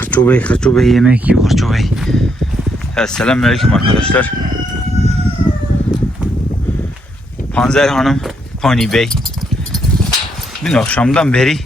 Hırço Bey, Hırço Bey yemek yiyor Hırço Bey. Evet, selamünaleyküm arkadaşlar. Panzer Hanım, Pony Bey. Dün akşamdan beri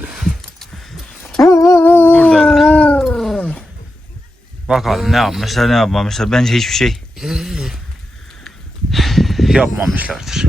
buradalar. Bakalım ne yapmışlar ne yapmamışlar. Bence hiçbir şey yapmamışlardır.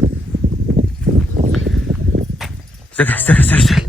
Gel gel gel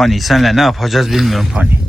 Pani senle ne yapacağız bilmiyorum Pani.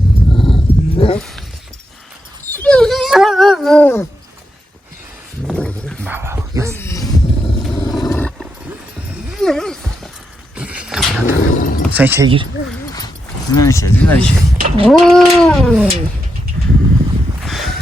Sen içeri gir. Zindan içeri, zindan içeri.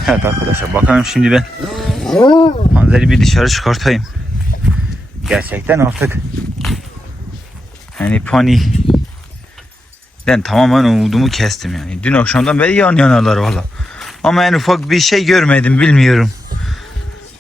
Evet arkadaşlar bakalım şimdi ben Panzeri bir dışarı çıkartayım. Gerçekten artık yani Pani ben tamamen umudumu kestim yani. Dün akşamdan beri yan yanalar valla. Ama en ufak bir şey görmedim bilmiyorum.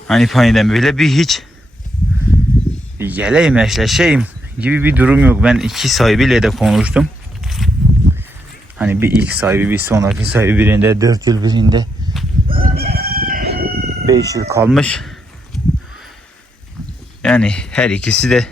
Hani Pani'den böyle bir hiç bir geleyim eşleşeyim gibi bir durum yok. Ben iki sahibiyle de konuştum. Hani bir ilk sahibi bir sonraki sahibi birinde 4 yıl birinde 5 yıl kalmış. Yani her ikisi de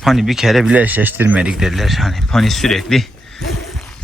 Pani bir kere bile eşleştirmedik dediler. Hani Pani sürekli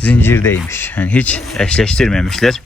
zincirdeymiş. Yani hiç eşleştirmemişler.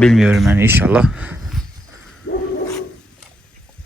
Bilmiyorum yani inşallah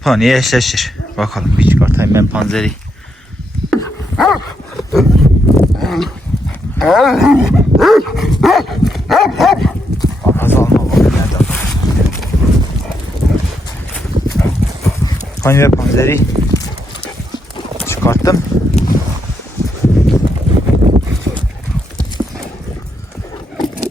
Pani eşleşir. Bakalım bir çıkartayım ben panzeri. Papaz alma bak nerede? Pani ve panzeri çıkarttım.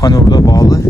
Hani orada bağlı.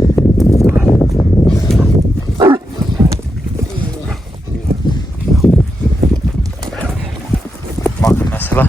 Bakın mesela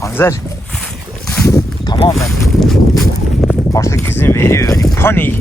Panzer tamamen artık izin Pony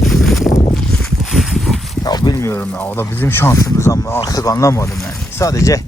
ya bilmiyorum ya o da bizim şansımız ama artık anlamadım yani sadece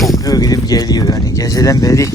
topluyor gidip geliyor yani geceden beri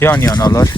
yan yanalar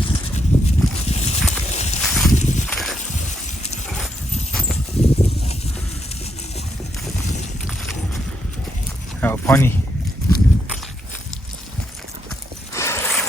Ya Pani.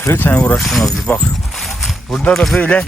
Lütfen uğraştırma bizi bak. Burada da böyle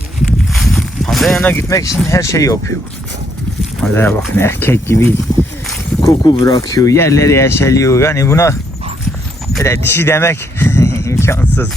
Yanına gitmek için her şeyi yapıyor. Hanza'ya bakın erkek gibi koku bırakıyor, yerleri eşeliyor. Yani buna böyle dişi demek imkansız.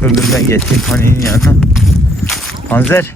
Dur dur ben geçeyim Pani'nin yanına. Panzer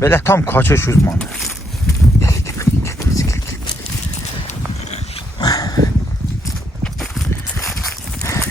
böyle tam kaçış uzmanı.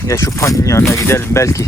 Ya şu paninin yanına gidelim belki.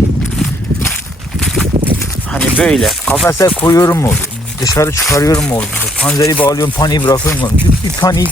Böyle kafese koyuyorum mu? Dışarı çıkarıyorum mu? Panzeri bağlıyorum, paniyi bırakıyorum mu? Bir, bir pani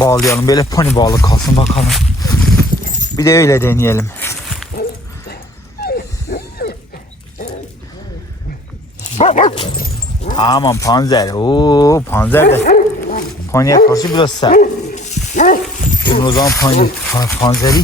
bağlayalım. Böyle pani bağlı kalsın bakalım. Bir de öyle deneyelim. Aman panzer. Oo panzer de. Paniye karşı biraz sert. Şimdi o zaman pani, pa- panzeri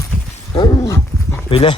böyle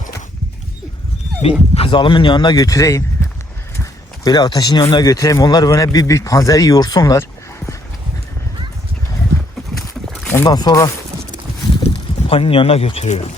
bir zalımın yanına götüreyim. Böyle ateşin yanına götüreyim. Onlar böyle bir, bir panzeri yorsunlar. Ondan sonra panın yanına götürüyorum.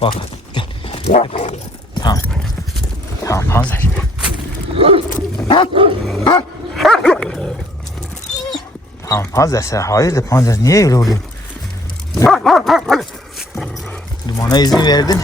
Bak gel. Tamam. Tamam panzer. Tamam panzer sen hayırdır panzer niye öyle oluyor? Dumana izin verdin.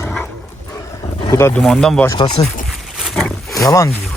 Bu da dumandan başkası yalan diyor.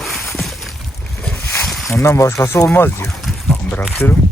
Ondan başkası olmaz diyor. Bakın bırakıyorum.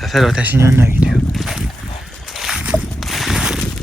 Sefer ateşin yanına gidiyor.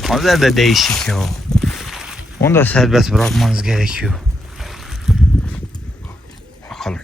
Panzer de değişik ya. Onu da serbest bırakmanız gerekiyor. Bakalım.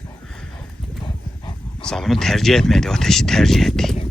Zalımı tercih etmedi. Ateşi tercih etti.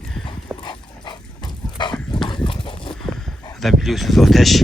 da biliyorsunuz ateş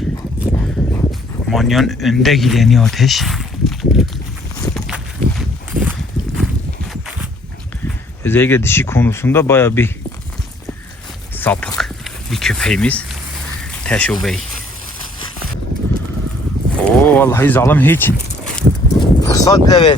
manyon önde gideni ateş özellikle dişi konusunda baya bir sapık bir köpeğimiz. Teşo Bey. Oo vallahi zalim hiç. Fırsat bile vermiyor.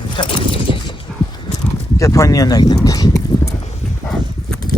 Gel Pani'nin yanına gidelim gel.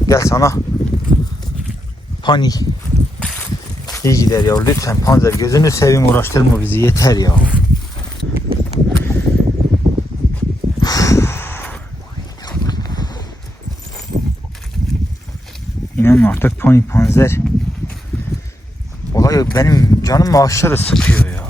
Gel sana. Pani. İyi gider ya lütfen Panzer gözünü seveyim uğraştırma bizi yeter ya. İnanın artık Pony Panzer olay benim canım aşırı sıkıyor ya.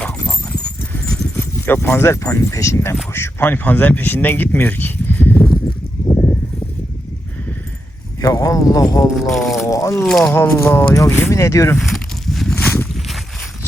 Bak bak. Ya Panzer Pony'nin peşinden koş. Pony Panzer'in peşinden gitmiyor ki. Ya Allah Allah Allah Allah ya yemin ediyorum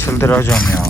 çıldıracağım ya.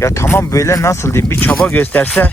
Ya tamam böyle nasıl diyeyim bir çaba gösterse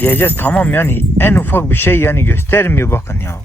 diyeceğiz tamam yani en ufak bir şey yani göstermiyor bakın ya.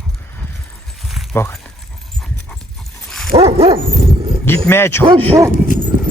Bakın. Gitmeye çalışıyor.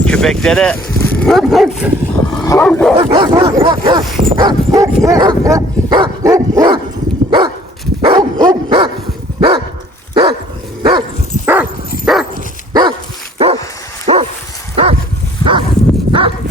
Köpeklere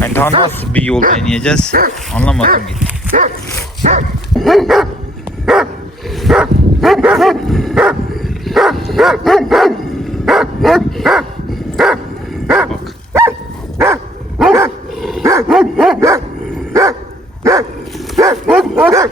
yani daha nasıl bir yol deneyeceğiz anlamadım gitti.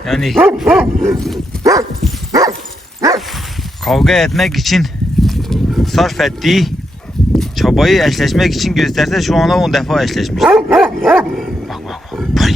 Yani kavga etmek için sarf ettiği çabayı eşleşmek için gösterse şu anda 10 defa eşleşmiş. Bak bak bak. Pari.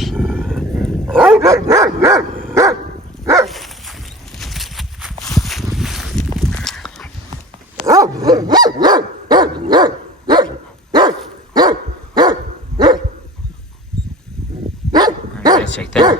Gerçekten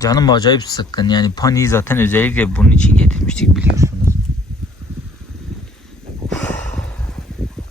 canım acayip sıkkın yani paniği zaten özellikle bunun için getirmiştik biliyorsunuz.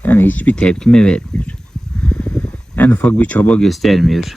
Yani hiçbir tepkime vermiyor. En ufak bir çaba göstermiyor.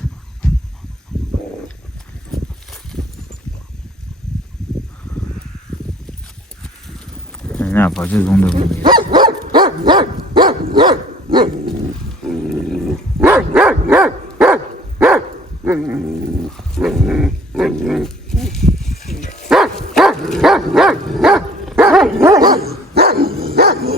Ne yapacağız onu da bilmiyoruz.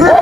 Oh!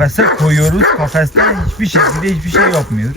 Kafese koyuyoruz. Kafeste hiçbir şekilde hiçbir şey yapmıyor.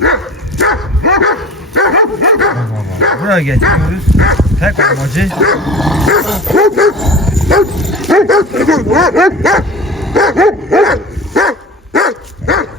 Buraya getiriyoruz. Tek amacı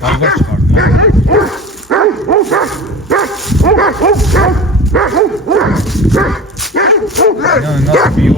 kavga çıkartmak. Yani nasıl bir yol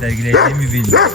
sergileyeceğimi bilmiyorum.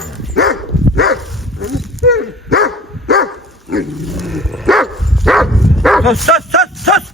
Sus sus sus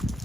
sus!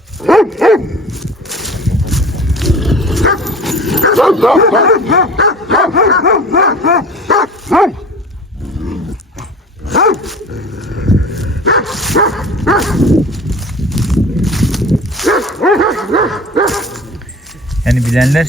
Yani bilenler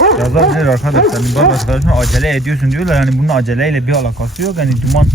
ya yazabilir arkadaşlar. Bazı arkadaşlar acele ediyorsun diyorlar. Yani bunun aceleyle bir alakası yok. Yani duman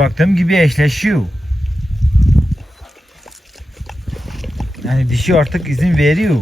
bıraktığım gibi eşleşiyor. Yani dişi artık izin veriyor.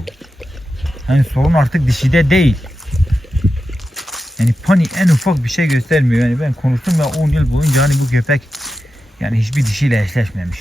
Yani sorun artık dişide değil. Yani pani en ufak bir şey göstermiyor. Yani ben konuştum ya 10 yıl boyunca hani bu köpek yani hiçbir dişiyle eşleşmemiş.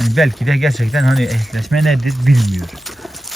Yani belki de gerçekten hani eşleşme nedir bilmiyor.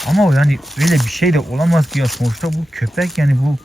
Ama yani öyle bir şey de olamaz ki ya sonuçta bu köpek yani bu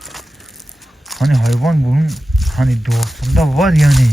hani hayvan bunun hani doğasında var yani.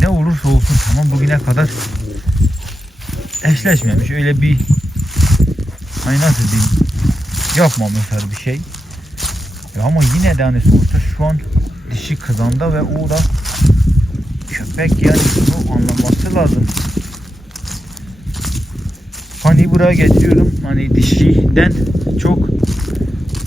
Ne olursa olsun tamam bugüne kadar eşleşmemiş. Öyle bir hani nasıl diyeyim yapmamışlar bir şey. Ya ama yine de hani sonuçta şu an dişi kazanda ve o da köpek yani bunu anlaması lazım. Hani buraya getiriyorum hani dişiden çok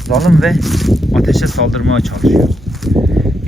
zalim ve ateşe saldırmaya çalışıyor.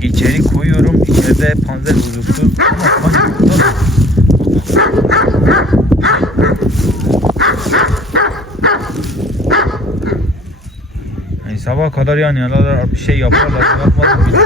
İçeri koyuyorum. içeride panzer da Yani sabah kadar yanıyorlar, bir şey yaparlar, yapmadım bile.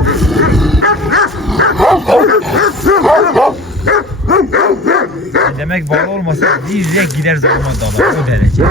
Yani demek bağlı olmasa direkt gider zaman dalar o derece.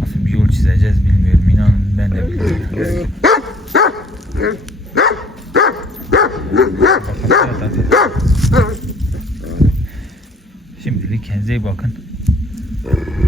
Nasıl bir yol çizeceğiz bilmiyorum inanın ben de bilmiyorum. Şimdilik kendinize iyi bakın.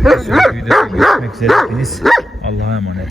Görüşmek üzere hepiniz Allah'a emanet.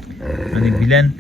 Hani bilen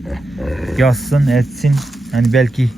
yazsın etsin. Hani belki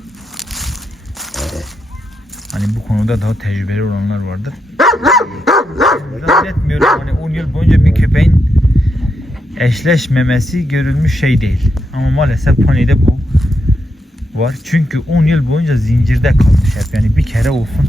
hani bu konuda daha tecrübeli olanlar vardır. Zannetmiyorum hani 10 yıl boyunca bir köpeğin eşleşmemesi görülmüş şey değil. Ama maalesef Pony'de bu var. Çünkü 10 yıl boyunca zincirde kalmış hep. Yani bir kere olsun.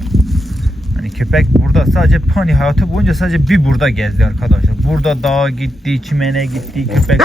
Hani köpek burada sadece Pony hayatı boyunca sadece bir burada gezdi arkadaşlar. Burada dağa gitti, çimene gitti, köpek.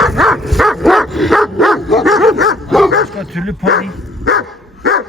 Başka türlü Pony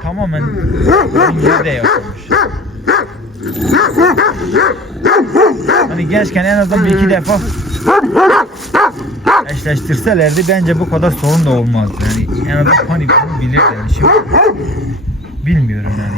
tamamen zincirde yaşamış. Hani gençken en azından bir iki defa eşleştirselerdi bence bu kadar sorun da olmazdı. Yani en azından bunu bilirdi. Yani şimdi bilmiyorum yani.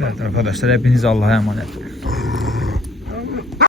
Evet arkadaşlar hepiniz Allah'a emanet.